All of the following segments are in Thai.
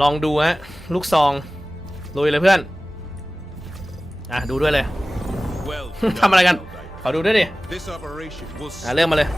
ลองดูฮะลูกซองลุยเลยเพื่อน อะดูด้วยเลย Well, ทำอะไรกัน ขอดูด้วยดิ will อะเริ่มมาเลย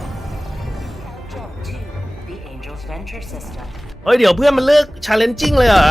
เฮ้ยเดี๋ยวเพื่อนมันเลือก challenging เลยเหรอ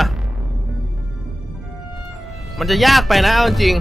มันจะยากไปนะเอาจริง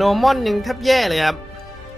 normal ยังแทบแย่เลยครับ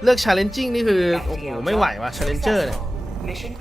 เลือก challenging นี่คือ โอ้โห ไม่ไหวว่ะ challenger เนี่ย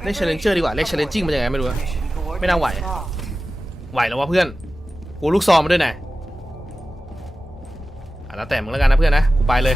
เรียก challenger ดีกว่าเรียก challenging มันยังไงไม่รู้ ไม่น่าไหว ไหวแล้ววะเพื่อน กูลูกซองมาด้วยไหนอะแล้วแต่มึงแล้วกันนะเพื่อนนะ กูไปเลย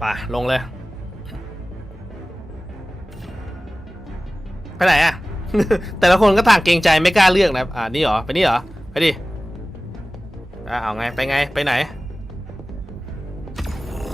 ไปลงเลย ไปไหนอะ แต่ละคนก็ต่างเกรงใจไม่กล้าเลือกนะอ่านี่เหรอ ไปนี่เหรอ ไปดิอะเอาไง ไปไง ไปไหน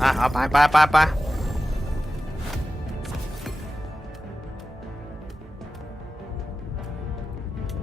อะเอาไปไปไปไป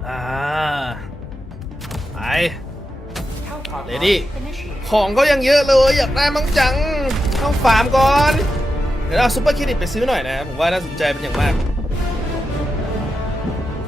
อ่าไป Hellpod Lady. launch initiated. ของก็ยังเยอะเลยอยากได้มั้งจังเข้าฟาร์มก่อน เดี๋ยวเอาซุปเปอร์เครดิตไปซื้อหน่อยนะ ผมว่าน่าสนใจเป็นอย่างมาก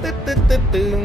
ตึ๊ดตึ๊ดตึ๊ดตึง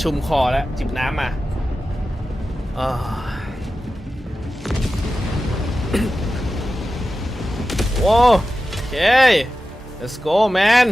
ชุมคอแล้ว จิบน้ำมาอโอ้โอเค let's go man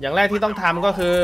อย่างแรกที่ต้องทำก็คือ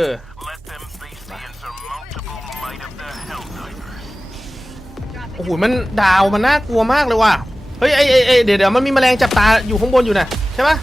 โอ้โห มันดาวมันน่ากลัวมากเลยว่ะ เฮ้ยไอไอไอเดี๋ยวเดี๋ยวมันมีแมลงจับตาอยู่ข้างบนอยู่นะใช่ปะ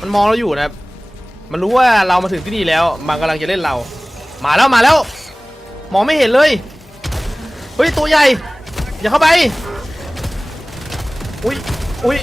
มันมองเราอยู่นะ มันรู้ว่าเรามาถึงที่นี่แล้ว มันกำลังจะเล่นเรา มาแล้วมาแล้ว มองไม่เห็นเลย เฮ้ย ตัวใหญ่ อย่าเข้าไป อุ้ยอุ้ย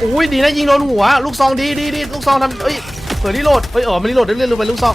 อุ้ยดีนะยิงโดนหัว ลูกซองดีดีดีลูกซองทำเอ้ยเปิดรีโหลดเอ้ยเออมันรีโหลดเรื่อยๆลงไปลูกซอง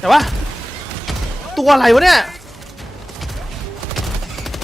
แต่ว่าตัวอะไรวะเนี่ย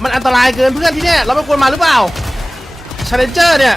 มันอันตรายเกินเพื่อนที่เนี่ย เราไม่ควรมาหรือเปล่าชาเลนเจอร์เนี่ย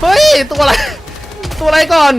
เฮ้ย ตัวอะไร ตัวอะไรก่อน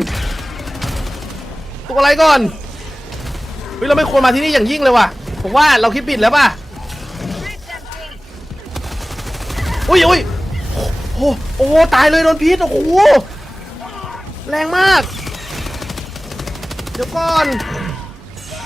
ตัวอะไรก่อน เฮ้ยเราไม่ควรมาที่นี่อย่างยิ่งเลยว่ะ ผมว่าเราคิดผิดแล้วป่ะอุ้ยอุ้ยโอ้โหโอ้ตายเลยโดนพิษโอ้โหแรงมาก เดี๋ยวก่อน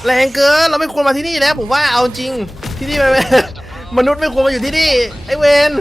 แรงเกินเราไม่ควรมาที่นี่แล้ว ผมว่าเอาจริงที่นี่มันมนุษย์ไม่ควรมาอยู่ที่นี่ไอเวน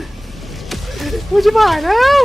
กูจะบ่ายแล้ว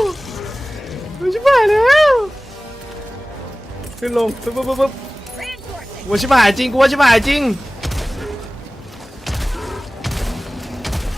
กูจะบ่ายแล้วขึ้นลงปึ๊บปึ๊บปึ๊บปึ๊บ กูว่าชิบหายจริงกูว่าชิบหายจริง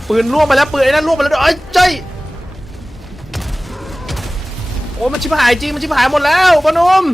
ปืนล่วงไปแล้วปืนไอ้นั่นล่วงไปแล้วด้วยเอ้ยเจ้ยโอ้มันชิบหายจริงมันชิบหายหมดแล้วปนม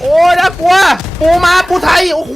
โอ้ยน่ากลัวปูมาปูไทยโอ้โห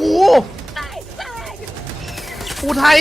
ปูไทย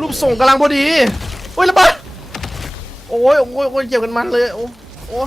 รูปส่งกำลังพอดีโอ้ยระเบิดโอ้ยโอ้ยโอ้ยเจ็บกันมันเลยโอ้โอ้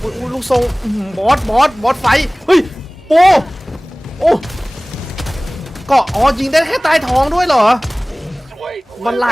โอ้ยลูกทรงอื้อหือบอสบอสบอสไฟเฮ้ยโอ้โอ้เกาะอ๋อยิงได้แค่ใต้ท้องด้วยเหรอบันไล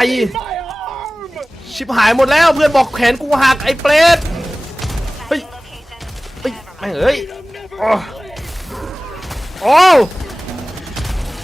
ชิบหายหมดแล้วเพื่อนบอกแขนกูหักไอ้เปรตเฮ้ยเฮ้ยแม่งเอ้ยโอ้โอ้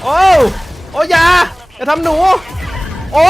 โอ้โอ้อยาอย่าทำหนูโอ้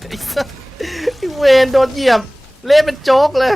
ไอ้สัสไอ้ เวนโดนเหยียบ เละเป็นโจ๊กเลย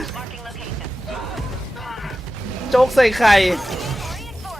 โจ๊กใส่ไข่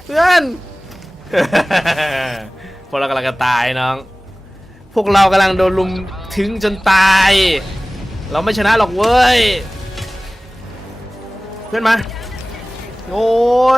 เพื่อน พวกเรากำลังจะตายน้อง พวกเรากำลังโดนลุมถึงจนตาย เราไม่ชนะหรอกเว้ย เพื่อนมา โอ้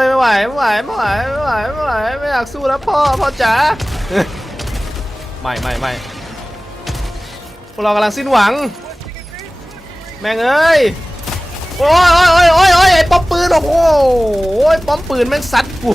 ยไม่ไหวไม่ไหวไม่ไหวไม่ไหวไม่ไหวไม่อยากสู้แล้วพ่อพ่อจ๋า ไม่ไม่ไม่พวกเรากำลังสิ้นหวัง แม่งเอ้ยโอ้ย โอ้ยโอ้ยโอ้ยโอ้ยไอ้ป้อมปืนโอ้โหโอ้ยป้อมปืนแม่งซัดกู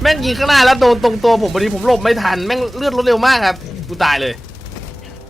แม่งยิงข้างหน้าแล้วโดนตรงตัวผมพอดีผมหลบไม่ทัน แม่งเลือดลดเร็วมากครับ กูตายเลย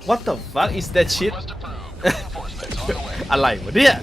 what the fuck is that shit อะไรวะเนี่ย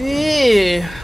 นี่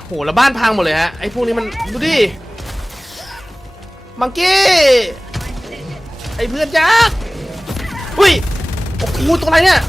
โหแล้วบ้านพังหมดเลยฮะ ไอ้พวกนี้มันดูดิ มังกี้ ไอ้เพื่อนยักษ์อุ้ย โอ้โหตัวอะไรเนี่ย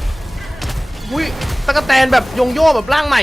อุ้ยตะกะแตนแบบยงโย่แบบร่างใหม่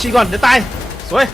ฉีก่อนเดี๋ยวตายสวย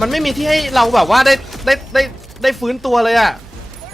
มันไม่มีที่ให้เราแบบว่าได้ได้ได้ได้ฟื้นตัวเลยอะ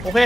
โอเค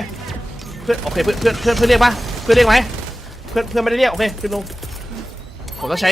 เพื่อนโอเคเพื่อนเพื่อนเพื่อนเพื่อนเรียกปะเพื่อนเรียกไหมเพื่อนเพื่อนไม่ได้เรียกโอเคขึ้นลงผมต้องใช้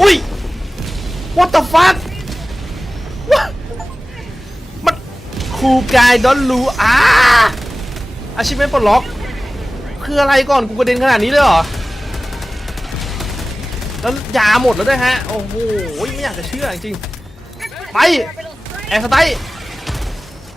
อุ้ย what the fuck มันคูกายดอนลูอาอาชีพไม่ปลดล็อก คืออะไรก่อนกูกระเด็นขนาดนี้เลยเหรอ แล้วยาหมดแล้วด้วยฮะ โอ้โห ไม่อยากจะเชื่อจริงๆไป แอร์สไตล์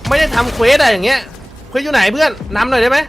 ไม่ได้ทำเควสอะไรอย่างเงี้ย เควสอยู่ไหนเพื่อนนำหน่อยได้ไหม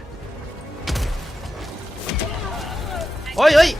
โอ้ยเฮ้ย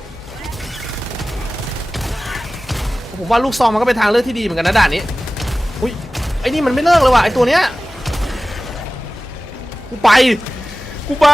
ผมว่าลูกซองมันก็เป็นทางเลือกที่ดีเหมือนกันนะด่านนี้ อุ้ย ไอ้นี่มันไม่เลิกเลยว่ะไอ้ตัวเนี้ย กูไป กูไป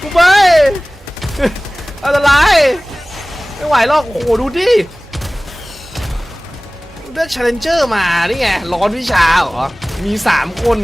กูไปอันตรายไม่ไหวหรอกโอ้โหดูดิเลือก Challenger มานี่ไงร้อนวิชาเหรอ มี 3 คน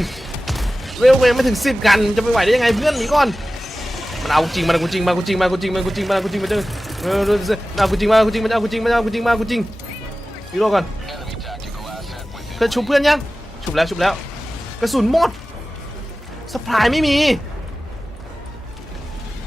เวลเวลไม่ถึง 10 กันจะไปไหวได้ยังไงเพื่อนหนีก่อนมันเอากูจริงมันเอากูจริงมากูจริงมากูจริงมากูจริงมากูจริงมาเจอเออเอากูจริงมากูจริงมันเอากูจริงมันเอากูจริงมากูจริงวิโรจน์ก่อนเพื่อนชุบเพื่อนยังชุบแล้วชุบแล้วกระสุนหมดสปายไม่มี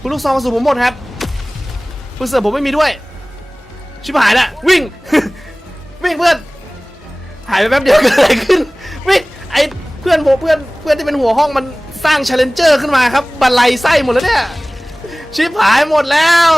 คุณลูกซองกระสุนผมหมดครับคุณเสือผมไม่มีด้วย ชิบหายละวิ่ง วิ่งเพื่อน หายไปแป๊บเดียวเกิดอะไรขึ้น วิ่งไอเพื่อนผมเพื่อนเพื่อนที่เป็นหัวห้องมันสร้าง challenger ขึ้นมาครับบันไลไส้หมดแล้วเนี่ย ชิบหายหมดแล้ว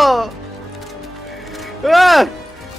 เออ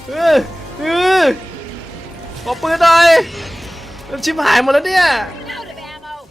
เออเออขอปืนหน่อยชิบหายหมดแล้วเนี่ย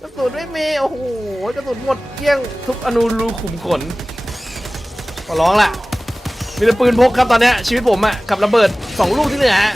กระสุนไม่มี โอ้โหกระสุนหมดเกลี้ยงทุกอนูรูขุมขน ขอร้องละมีแต่ปืนพกครับตอนเนี้ยชีวิตผมอะกับระเบิดสองลูกที่เหลือฮะ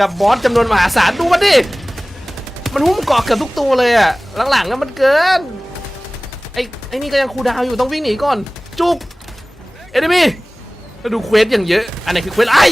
กับบอสจำนวนมหาศาลดูมันดิมันหุ้มเกาะเกือบทุกตัวเลยอะหลังๆอะมันเกินไอ้ไอ้นี่ก็ยังคูดาวอยู่ต้องวิ่งหนีก่อน จุกเอเดมี่แล้วดูเควสอย่างเยอะ อันไหนคือเควสไอ้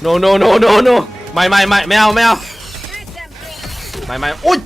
โนโนโนโนโนไม่ไม่ไม่ไม่เอาไม่เอาไม่ไม่โอ้ย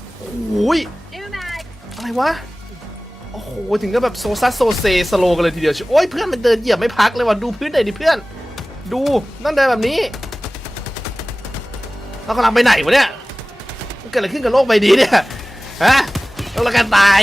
โอ้ย อะไรวะ โอ้โห ถึงก็แบบโซซัสโซเซสโลกันเลยทีเดียวเชียโอ้ยเพื่อนมันเดินเหยียบไม่พักเลยว่ะ ดูพื้นหน่อยดิเพื่อน ดู นั่นเดินแบบนี้ เรากำลังไปไหนวะเนี่ย มันเกิดอะไรขึ้นกับโลกใบนี้เนี่ย ฮะเราละกันตาย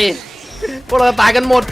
พวกเราจะตายกันหมด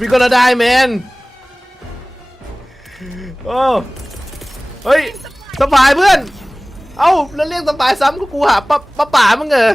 we gonna die man โอ้เฮ้ยสบายเพื่อน เอ้าแล้วเรียกสบายซ้ำก็กูหาป้าป้าป่ามึงเหรอ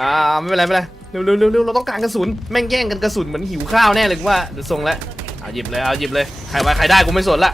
อ่าไม่เป็นไรไม่เป็นไร เร็วเร็วเร็วเราต้องการกระสุนแม่งแย่งกันกระสุนเหมือนหิวข้าวแน่เลยว่าเดี๋ยวส่งแล้วเอาหยิบเลยเอาหยิบเลยใครว่าใครได้กูไม่สนละ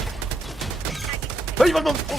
เฮ้ยมันมันโ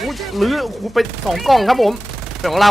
อ้ยหรือโอ้โหไปสองกล่องครับผมเป็นของเรา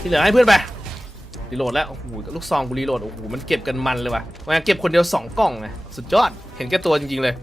ที่เหลือให้เพื่อนไปรีโหลดแล้วโอ้โหลูกซองกูรีโหลดโอ้โหมันเก็บกันมันเลยว่ะมันเก็บคนเดียวสองกล่องไงสุดยอดเห็นแก่ตัวจริงๆเลย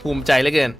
ภูมิใจเหลือเกิน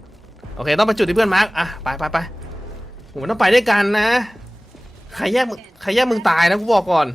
โอเคต้องไปจุดที่เพื่อนมาร์กอะไปไปไปโอ้โหต้องไปด้วยกันนะใครแยกมึงใครแยกมึงตายนะกูบอกก่อน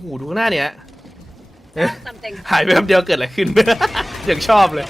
โอ้โหดูข้างหน้าเนี่ยเอ๊ะ Something. หายไปแป๊บเดียวเกิดอะไรขึ้น อย่างชอบเลย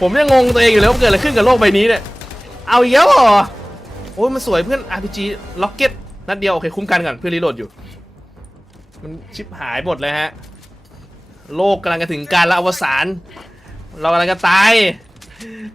ผมยังงงตัวเองอยู่เลยว่าเกิดอะไรขึ้นกับโลกใบนี้เนี่ยเอาอีกแล้วเหรอโอ้ยมันสวยเพื่อน RPG ล็อกเก็ตนัดเดียวโอเคคุ้มกันก่อนเพื่อนรีโหลดอยู่ มันชิบหายหมดเลยฮะ โลกกำลังจะถึงการละอวสานเรากำลังจะตาย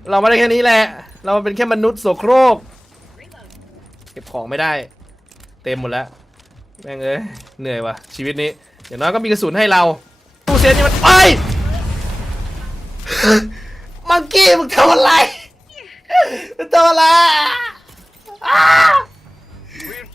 เราไม่ได้แค่นี้แหละ เราเป็นแค่มนุษย์โสโครก เก็บของไม่ได้ เต็มหมดแล้ว แม่งเอ้ยเหนื่อยว่ะชีวิตนี้อย่างน้อยก็มีกระสุนให้เราตู้เซฟนี่มันไปมังกี้มึงทำอะไรมึงทำอะไร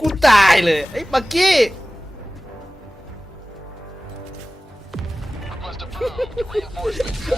กูตายเลยไอ้มังกี้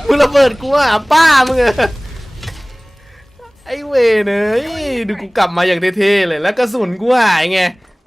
มึงระเบิดกูอะป้ามึงอะไอ้เวเนยดูกูกลับมาอย่างเท่ๆเลยแล้วกระสุนกูหายไง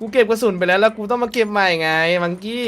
กูเก็บกระสุนไปแล้วแล้วกูต้องมาเก็บใหม่ไงมังกี้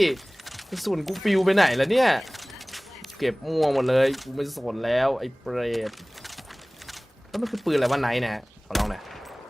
กระสุนกูปิวไปไหนแล้วเนี่ย เก็บมั่วหมดเลยกูไม่สนแล้วไอ้เปรตเอแล้วมันคือปืนอะไรวะไนท์นะฮะขอลองหน่อย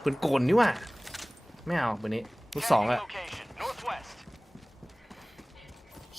ปืนกลนี่ว่ะไม่เอาปืนนี้ลูกสองอะ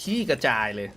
ขี้กระจายเลย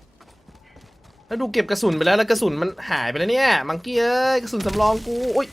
แล้วดูเก็บกระสุนไปแล้วแล้วกระสุนมันหายไปแล้วเนี่ย มังกี้เอ้ยกระสุนสำรองกูอุ้ย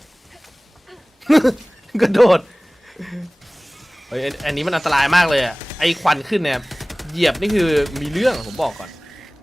กระโดด เฮ้ยอันนี้มันอันตรายมากเลยอะไอควันขึ้นเนี่ยเหยียบนี่คือมีเรื่องผมบอกก่อน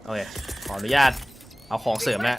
โอเคขออนุญาตเอาของเสริมนะ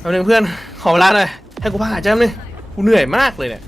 เอาหนึ่งเพื่อนขอเวลาหน่อยให้กูพักหายใจนึงกูเหนื่อยมากเลยเนี่ย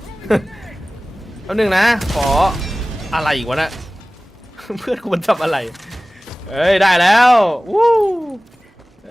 เอาหนึ่งนะ ขออะไรอีกวะนะเพื่อนกูมันทำอะไรเอ้ยได้แล้ววู้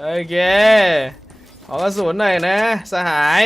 โอเคขอกระสุนหน่อยนะ สหาย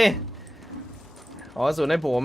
ขอกระสุนให้ผม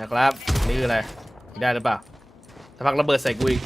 นะครับ นี่คืออะไร ได้หรือเปล่าถ้าพักระเบิดใส่กูอีก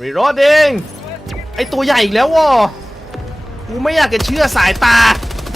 reloading ไอตัวใหญ่อีกแล้ววะกูไม่อยากจะเชื่อสายตา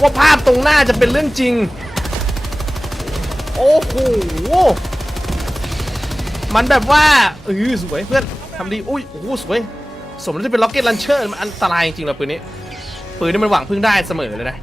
ว่าภาพตรงหน้าจะเป็นเรื่องจริง โอ้โห มันแบบว่าเออสวยเพื่อนทำดี อุ้ย โอ้โหสวย สมแล้วที่เป็นล็อกเก็ตลันเชอร์มันอันตรายจริงๆเลยปืนนี้ ปืนนี่มันหวังพึ่งได้เสมอเลยนะ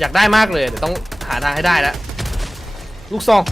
อยากได้มากเลยเดี๋ยวต้องหาทางให้ได้แล้วลูกซอง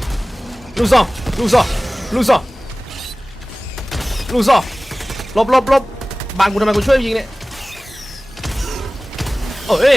ลูกซองลูกซองลูกซองลูกซองลบลบลบบางกูทำไมกูช่วยยิงเนี่ยเอ้ย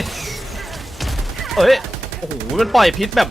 เอ้ยโอ้โหมันปล่อยพิษแบบ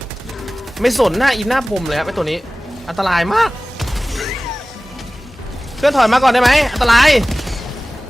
ไม่สนหน้าอินหน้าผมเลยครับไอตัวนี้ อันตรายมากเพื่อนถอยมาก่อนได้ไหมอันตราย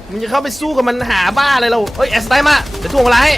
มึงจะเข้าไปสู้กับมันหาบ้าอะไรเราเอ้ยแอสไตมาเดี๋ยวทวงเวลาให้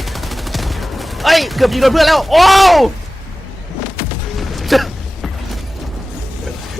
เอ้ยเกือบยิงโดนเพื่อนแล้วโอ้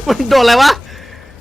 มันโดนอะไรวะ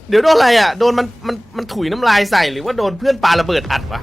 เดี๋ยวโดนอะไรอะ โดนมันมันมันถุยน้ำลายใส่หรือว่าโดนเพื่อนปาระเบิดอัดวะ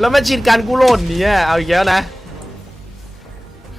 แล้วมันชินการกูโลดนี้เอาอีกแล้วนะ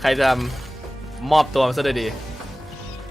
ใครจะมอบตัวมาซะด้วยดี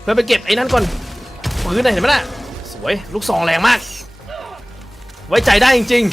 เพื่อไปเก็บไอ้นั่นก่อนปืนน่ะเห็นไหมน่ะ สวยลูกซองแรงมาก ไว้ใจได้จริง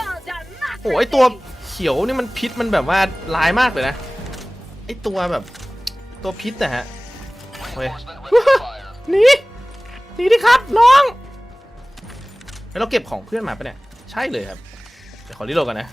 ๆโอ้ไอตัวเขียวนี่มันพิษมันแบบว่าร้ายมากเลยนะไอตัวแบบ ตัวพิษนะฮะ เฮ้ยหนีหนีดิครับน้องแล้วเราเก็บของเพื่อนมาปะเนี่ย ใช่เลยครับเดี๋ยวขอรีโหลดกันนะ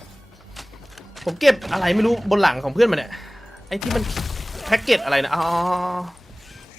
ผมเก็บอะไรไม่รู้บนหลังของเพื่อนมาเนี่ย ไอ้ที่มันแพ็กเกจอะไรนะ อ๋อ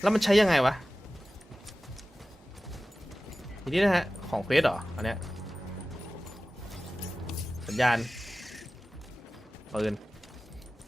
แล้วมันใช้ยังไงวะทีนี้นะฮะ ของเควสเหรอ อันเนี้ย สัญญาณปืน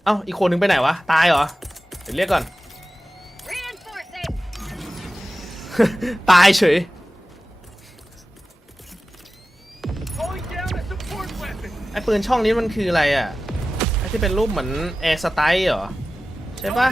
เอ้า อีกคนนึงไปไหนวะ ตายเหรอ เดี๋ยวเรียกก่อน ตายเฉย ไอ้ปืนช่องนี้มันคืออะไรอะ ไอ้ที่เป็นรูปเหมือนแอร์สไตล์เหรอ ใช่ปะ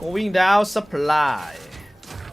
going down supply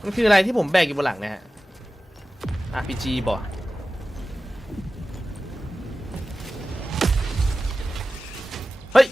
มันคืออะไรที่ผมแบกอยู่บนหลังเนะฮะ RPG บ่เฮ้ย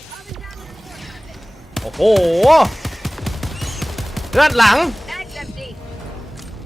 โอ้โห เลื่อดหลัง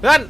เพื่อน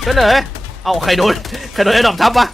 เพื่อนเอ๋ยเอาใครโดนใครโดนไอ้ดอกทับวะ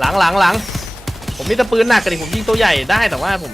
หลังหลังหลังผมมีแตะปืนหนักกันดิผมยิงตัวใหญ่ได้แต่ว่าผม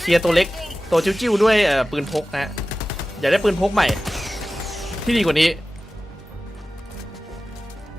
เคลียร์ตัวเล็กตัวจิ้วๆด้วยเอ่อปืนพกนะฮะอยากได้ปืนพกใหม่ ที่ดีกว่านี้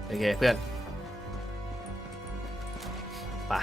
โอเคเพื่อนไป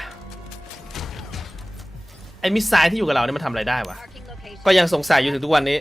ไอ้มิสไซล์ที่อยู่กับเราเนี่ยมันทำอะไรได้วะ ก็ยังสงสัยอยู่ถึงทุกวันนี้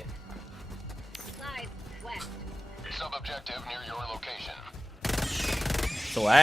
Slide west. Sub-objective near your location. สวย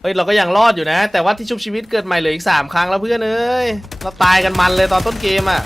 เฮ้ย เราก็ยังรอดอยู่นะ แต่ว่าที่ชุบชีวิตเกิดใหม่เหลืออีก 3 ครั้งแล้วเพื่อนเอ้ย เราตายกันมันเลยตอนต้นเกมอะ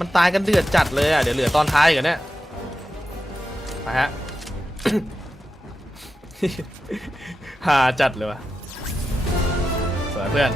มันตายกันเดือดจัดเลยอะ เดี๋ยวเหลือตอนท้ายกันเนี่ยไปฮะฮาจัดเลยวะสวยเพื่อน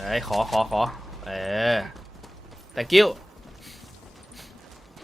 เอ้ยขอขอขอเออ thank you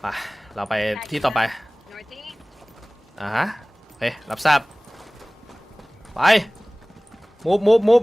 ไปเราไปที่ต่อไป Northeast. อ่าฮะเฮ้ยรับทราบ ไปมูฟมูฟมูฟ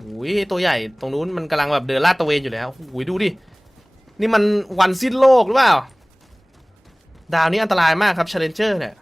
อุ้ยตัวใหญ่ตรงนู้นมันกำลังแบบเดินลาดตระเวนอยู่แล้วอุ้ยดูดิ นี่มันวันสิ้นโลกหรือเปล่า ดาวนี้อันตรายมากครับ Challenger เนี่ย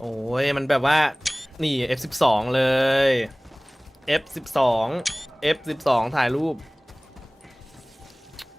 โอ้ยมันแบบว่านี่ F12 เลย F12 F12 ถ่ายรูป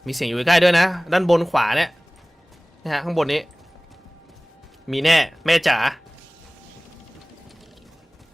มีเสียงอยู่ใกล้ๆด้วยนะ ด้านบนขวาเนี่ยนะฮะข้างบนนี้ มีแน่ แม่จ๋า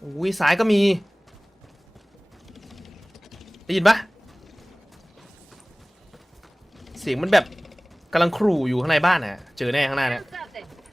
อุ้ยสายก็มี ได้ยินปะเสียงมันแบบกำลังครูอยู่ข้างในบ้านน่ะเจอแน่ข้างหน้าเนี่ย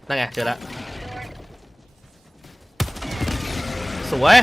นั่นไง เจอแล้ว Door. ส วย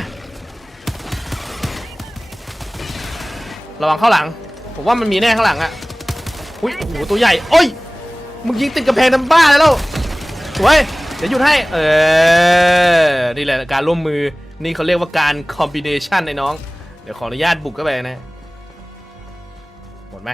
ระวังข้าหลัง ผมว่ามันมีแน่ข้างหลังอะอุ้ยโอ้โหตัวใหญ่โอ้ย มึงยิงติดกระแพงทำบ้าแล้ว สวย เดี๋ยวหยุดให้ เออ นี่แหละการร่วมมือ นี่เขาเรียกว่าการคอมบิเนชันไอ้น้อง เดี๋ยวขออนุญาตบุกเข้าไปนะ หมดไหม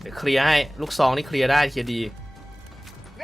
เดี๋ยวเคลียร์ให้ ลูกซองนี่เคลียร์ได้เคลียร์ดี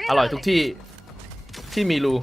อร่อยทุกที่ที่มีรู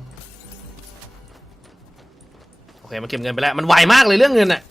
เคมาเก็บเงินไปแล้วมันไวมากเลยเรื่องเงินอะ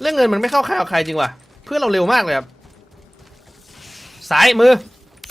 เรื่องเงินมันไม่เข้าใครเอาใครจริงว่ะเพื่อนเราเร็วมากเลยครับสายมือ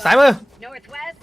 สายมือ Northwest.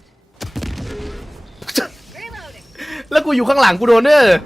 Reloading. แล้วกูอยู่ข้างหลังกูโดนเนอร์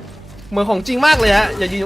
เหมือนของจริงมากเลยฮะอย่ายิง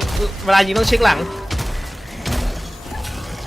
เวลายิงต้องเช็คหลัง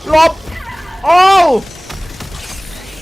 หลบโอ้ว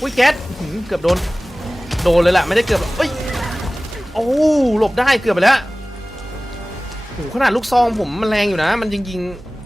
อุ้ยแก๊สหืมเกือบโดน โดนเลยแหละไม่ได้เกือบหรอกเอ้ยโอ้หลบได้เกือบไปแล้ว โหขนาดลูกซองผมมันแรงอยู่นะ มันยิงยิง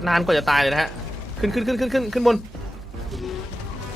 นานกว่าจะตายเลยนะฮะ ขึ้นขึ้นขึ้นขึ้นขึ้นขึ้นบน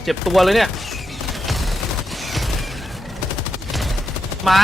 เจ็บตัวเลยเนี่ย มา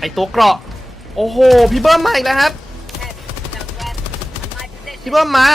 ไอตัวเกราะ โอ้โห พี่เบิ้มมาอีกแล้วครับ พี่เบิ้มมา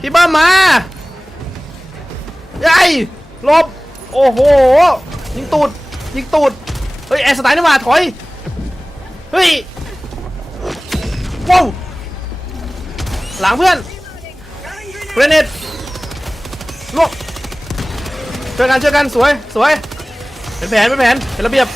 พี่เบิ้มมาไอ้ยหลบ โอ้โห ยิงตูด ยิงตูด เฮ้ย แอร์สไตล์นี่มาถอย เฮ้ย ว้าวหลังเพื่อนเกรเนตลวกช่วยกันช่วยกันสวยสวยเป็นแผนเป็นแผนเป็นระเบียบ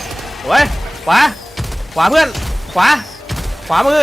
สวยขวาขวาเพื่อนขวาขวามือ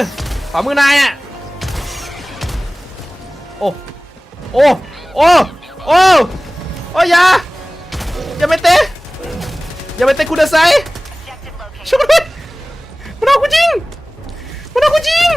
ขวามือนายอะโอ้โอ้โอ้โอ้โอ้ยาอย่าไปเตะอย่าไปเตะคุณไซช่วยด้วยมันเอากูจริงมันเอากูจริง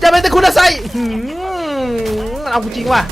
อย่าไปเตะคุณไซหืมมันเอากูจริงว่ะ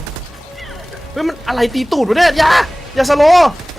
เฮ้ยมันอะไรตีตูดวะเนี่ยอย่าอย่าสโล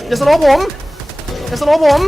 อย่าสโลผมอย่าสโลผม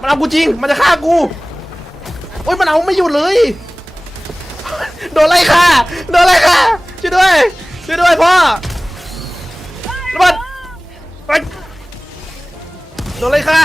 มันเอากูจริงมันจะฆ่ากูโอ้ยมันเอาไม่หยุดเลยโดนไล่ฆ่าโดนไล่ฆ่าช่วยด้วยช่วยด้วยพ่อระเบิดไปโดนไล่ฆ่า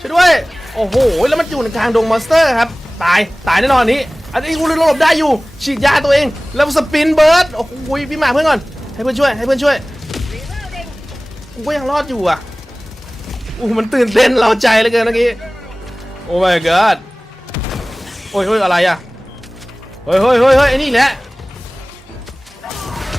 ช่วยด้วยโอ้โหแล้วมันอยู่ในกลางดงมอนสเตอร์ครับตายตายแน่นอนอันนี้ อันนี้กูหลบได้อยู่ ฉีดยาตัวเอง แล้วสปินเบิร์ด โอ้โหพี่หมาเพื่อนก่อน ให้เพื่อนช่วย ให้เพื่อนช่วย กูก็ยังรอดอยู่อะอู้มันตื่นเต้นเราใจเหลือเกินเมื่อกี้ โอ้ my god โอ้ยเฮ้ยอะไรอะ เฮ้ยเฮ้ยเฮ้ยเฮ้ยไอ้นี่แหละ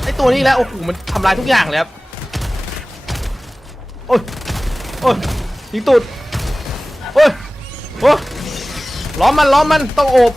ไอ้ตัวนี้แหละ โอ้โห มันทำลายทุกอย่างเลยครับ โอ้ย โอ้ยยิงตูดโอ้ย โอ้ยล้อมมันล้อมมันต้องโอบ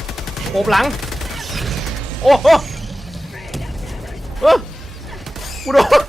โอบหลัง โอ้โหเออกูโดน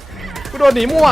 กูโดนหนีมั่ว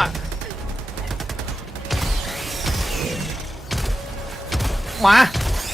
มา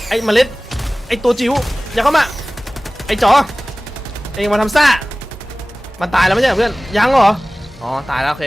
ไอ้เมล็ด ไอ้ตัวจิ๋วอย่าเข้ามา ไอ้จอเองมาทำซ่า มันตายแล้วไม่ใช่เหรอเพื่อน ยังเหรอ อ๋อ ตายแล้วโอเค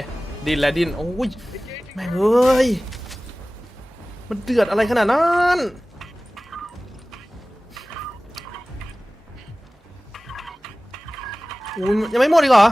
ดินแล้วดินโอ้ย แม่งเอ้ย มันเดือดอะไรขนาดนั้น อุ้ยังไม่หมดอีกเหรอ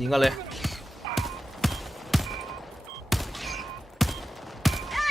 ยิงกันเลย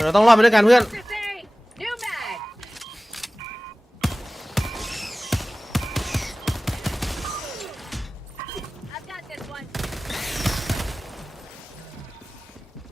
เราต้องรอดไปด้วยกันเพื่อน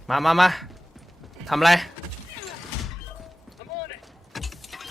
มามามาทำอะไร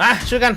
อะช่วยกัน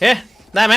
เฮ้ได้ไหม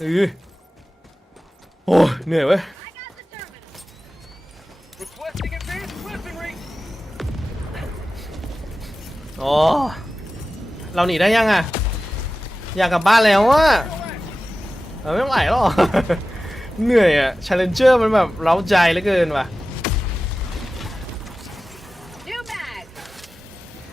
เออโอ้ยเหนื่อยเว้ย I got the terminal. Requesting advanced weaponry. อ๋อ เราหนีได้ยังอะ อยากกลับบ้านแล้วอะเออไม่ไหวหรอก เหนื่อยอะ Challenger มันแบบเร้าใจเหลือเกินว่ะ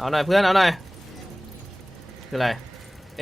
เอาหน่อยเพื่อนเอาหน่อยคืออะไร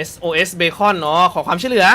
SOS Bacon อ๋อขอความช่วยเหลือ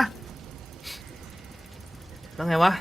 แล้วไงวะ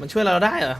มันช่วยเราได้เหรอ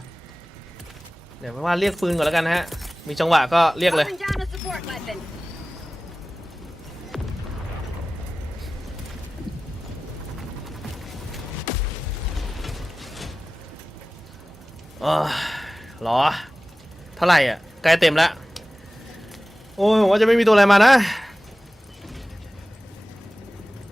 เดี๋ยวไม่ว่าเรียกปืนก่อนแล้วกันนะฮะ มีจังหวะก็เรียกเลย Dropping down a support weapon. เออหรอ เท่าไหร่อะ ใกล้เต็มแล้ว โอ้ยผมว่าจะไม่มีตัวอะไรมานะ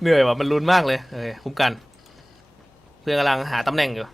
เหนื่อยว่ะมันลุ้นมากเลยเอ้ยคุ้มกัน เพื่อนกำลังหาตำแหน่งอยู่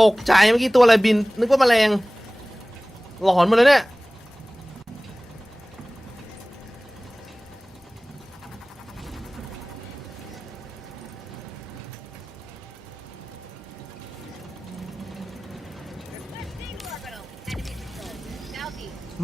ตกใจเมื่อกี้ตัวอะไรบิน นึกว่าแมลง หลอนหมาเลยเนี่ย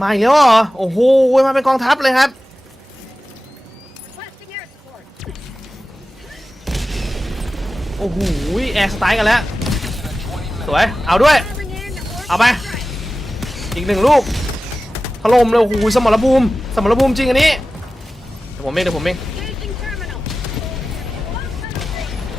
มาอีกแล้วเหรอ โอ้โห มาเป็นกองทัพเลยครับ โอ้โห แอร์สไตล์กันแล้ว สวย เอาด้วย เอาไป อีกหนึ่งลูกถล่มเลยโอ้โหสมรภูมิ สมรภูมิจริงอันนี้เดี๋ยวผมเองเดี๋ยวผมเอง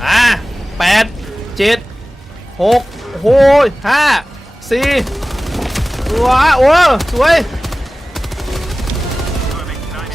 อ่าแปดเจ็ดหกโอ้โหห้าสี่ว้าโอ้สวย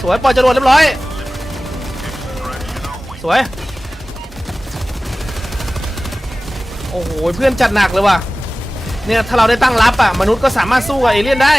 สวยปล่อยจรวดเรียบร้อย สวย โอ้โหเพื่อนจัดหนักเลยว่ะเนี่ยถ้าเราได้ตั้งรับอะมนุษย์ก็สามารถสู้กับเอเลี่ยนได้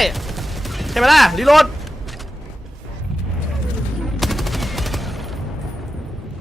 ใช่ไหมล่ะรีโหลด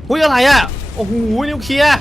หุ้ยอะไรอะโอ้โหนิวเคลียร์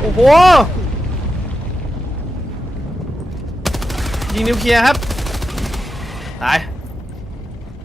โอ้โหยิงนิวเคลียร์ครับตาย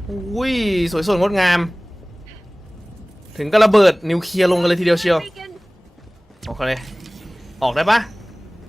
อุ้ยสวยสดงดงาม ถึงก็ระเบิดนิวเคลียร์ลงกันเลยทีเดียวเชียวโอเคเลย ออกได้ปะ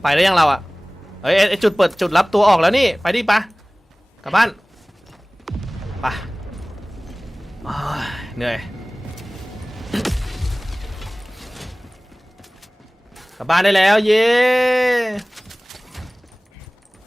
ไปได้ยังเราอะเอ้ยไอ้จุดเปิดจุดรับตัวออกแล้วนี่ ไปดิปะกลับบ้านไปอ้ายเหนื่อย กลับบ้านได้แล้ว เย้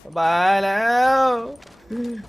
สบายแล้ว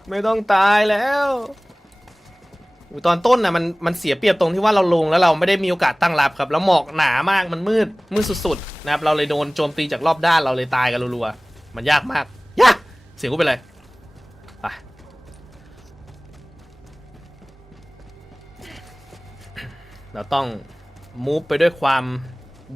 ไม่ต้องตายแล้ว อุ๊ยตอนต้นนะมันมันเสียเปรียบตรงที่ว่าเราลงแล้วเราไม่ได้มีโอกาสตั้งรับครับ แล้วหมอกหนามากมันมืดมืดสุดๆนะครับเราเลยโดนโจมตีจากรอบด้านเราเลยตายกันรัวๆมันยากมากยากเสียงกูเป็นไรไปเราต้องมูฟไปด้วยความ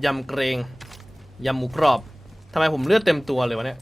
ยำเกรงยำหมูกรอบทำไมผมเลือดเต็มตัวเลยวะเนี่ย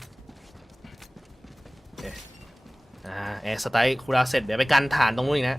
เอ๊ะอ่าแอร์สไตล์คูราเสร็จเดี๋ยวไปกันฐานตรงนู้นอีกนะ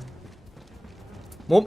มุบ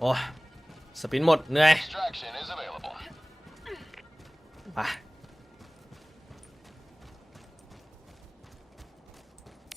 โอ้ยสปินหมดเหนื่อย Extraction is available. ไป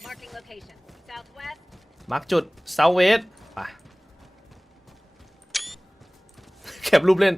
Marking location. Southwest. มาร์กจุดเซาเวสไปแคปรูปเล่น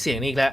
เสียงนี่อีกแล้ว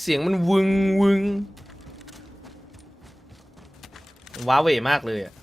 เสียงมันวึงวึงว้าเวมากเลยอะ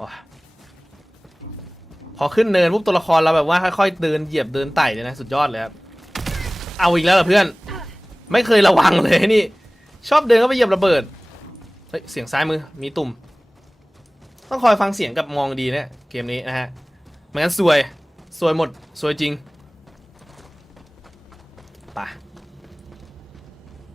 อพอขึ้นเนินปุ๊บตัวละครเราแบบว่าค่อยๆเดินเหยียบเดินไต่เลยนะ สุดยอดเลยครับ เอาอีกแล้วเหรอเพื่อน ไม่เคยระวังเลยนี่ ชอบเดินเข้าไปเหยียบระเบิด เฮ้ย เสียงซ้ายมือ มีตุ่ม ต้องคอยฟังเสียงกับมองดีเนี่ยเกมนี้นะฮะไม่งั้นซวย ซวยหมดซวยจริงป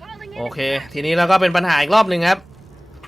Calling in. โอเค ทีนี้เราก็เป็นปัญหาอีกรอบหนึ่งครับ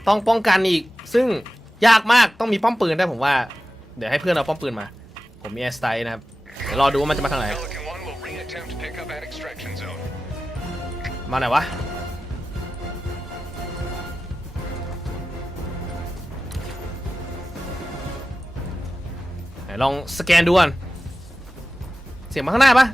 ต้องป้องกันอีก ซึ่งยากมาก ต้องมีป้อมปืนได้ผมว่า เดี๋ยวให้เพื่อนเอาป้อมปืนมา ผมมีแอสไตล์นะครับ เดี๋ยวรอดูว่ามันจะมาทางไหน มาไหนวะไหนลองสแกนดูก่อน เสียงมาข้างหน้าปะ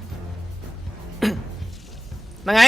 นั่นไง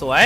สวย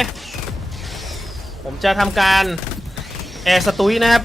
ผมจะทำการแอร์สตุยนะครับ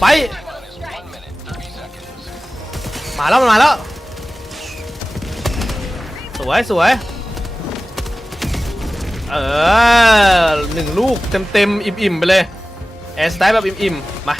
ไป มาแล้วมาแล้ว สวยสวย เออหนึ่งลูกเต็มเต็มอิ่มๆ ไปเลย แอร์สไตล์แบบอิ่มๆ มา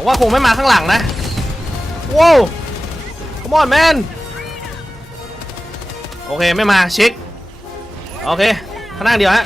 วังว่าคงไม่มาข้างหลังนะว้าว come on man โอเคไม่มาเช็คโอเคข้างหน้าเดียวฮะ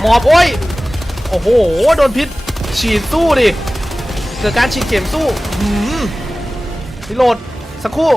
หมอบโอ้ยโอ้โหโดนพิษฉีดสู้ดิเกิดการฉีดเข็มสู้หืมรีโหลดสักครู่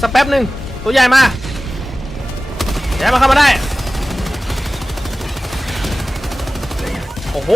สักแป๊บหนึ่งตัวใหญ่มาใหญ่มาเข้ามาได้ โอ้โห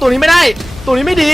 ตัวนี้ไม่ได้ ตัวนี้ไม่ดี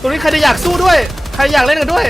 ตัวนี้ใครจะอยากสู้ด้วย ใครอยากเล่นกันด้วย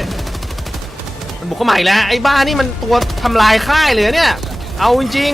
มันบุกเข้ามาอีกแล้ว ไอ้บ้านี่มันตัวทำลายค่ายเลยเนี่ย เอาจริง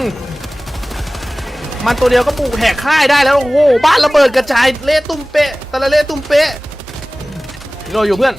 ๆมันตัวเดียวก็ปลูกแหกค่ายได้แล้ว โอ้โห บ้านระเบิดกระจาย เละตุ้มเป๊ะต่ละเละตุ้มเป๊ะราอยู่เพื่อน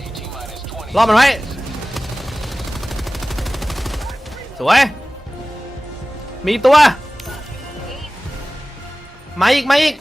รอมันไว้ สวย มีตัว มาอีก มาอีก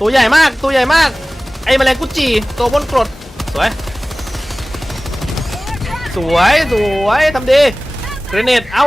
ตัวใหญ่มากตัวใหญ่มาก ไอ้แมลงกุจีตัวบนกรดสวยสวยสวยทำดีเกรเนตเอา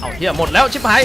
เอาเฮียหมดแล้วชิบหาย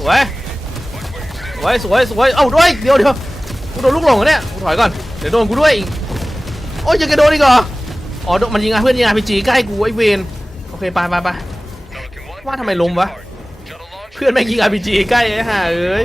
สวยสวยสวยสวยเอ้าด้วยเดี๋ยวเดี๋ยวกูโดนลูกหลงเหรอเนี่ยกูถอยก่อนเดี๋ยวโดนกูด้วยอีกโอ้ยยังจะโดนอีกเหรออ๋อมันยิงอะเพื่อนยิงอะพีจีใกล้กูไอ้เวนโอเคไปไปไปว่าทำไมล้มวะเพื่อนแม่งยิง RPG ใกล้ไอ้ห่าเอ้ย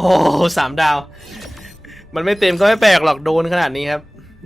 โอ้สามดาว มันไม่เต็มก็ไม่แปลกหรอกโดนขนาดนี้ครับ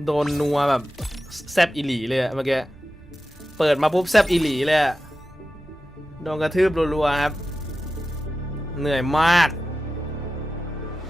โดนนัวแบบแซบอิหลีเลยเมื่อกี้ เปิดมาปุ๊บแซบอิหลีเลยโดนกระทืบรัวๆครับ เหนื่อยมาก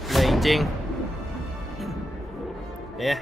เหนื่อยจริงเนี่ย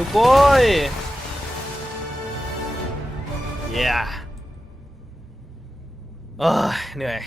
สุโกย Yeah เออเหนื่อย